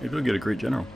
Maybe we'll get a great general.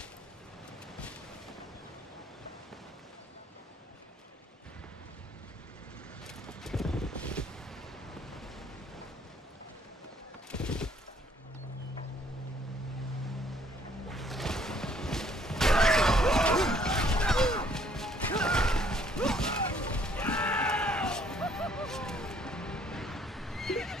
Yeah.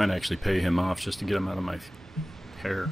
Might actually pay him off just to get him out of my hair.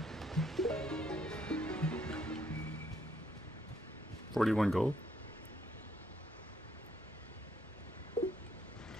41 gold?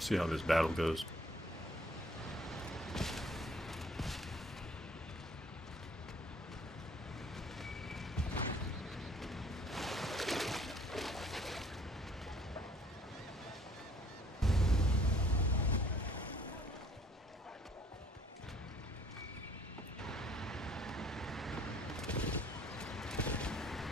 See how this battle goes.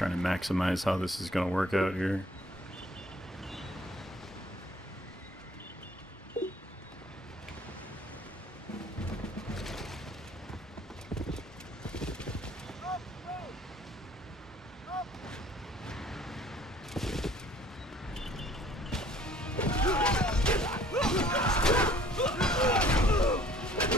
Trying to maximize how this is going to work out here.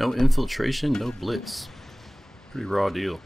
No infiltration, no blitz. Pretty raw deal.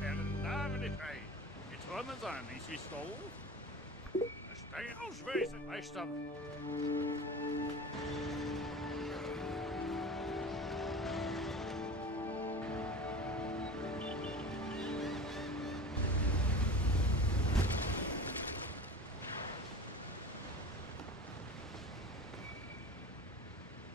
herren, namen nicht ein. Het vormen zijn, is wie stol. Een stijl als wezen, hij.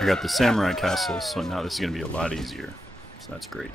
I got the samurai castle, so now this is going to be a lot easier. So that's great.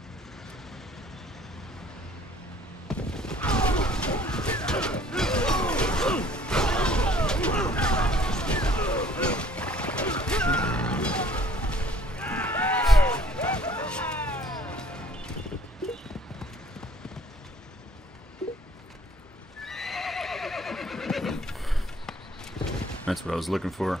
That's what I was looking for.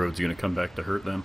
Road's gonna come back to hurt them.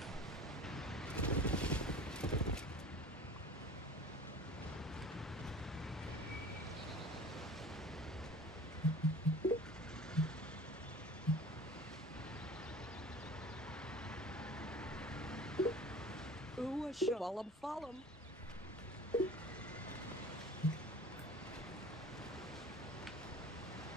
Ooh, a shalom follow.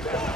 I think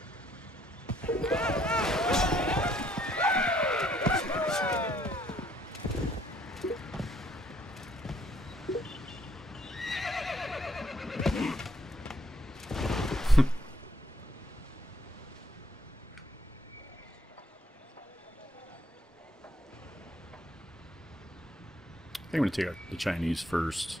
I'm gonna take out the Chinese first.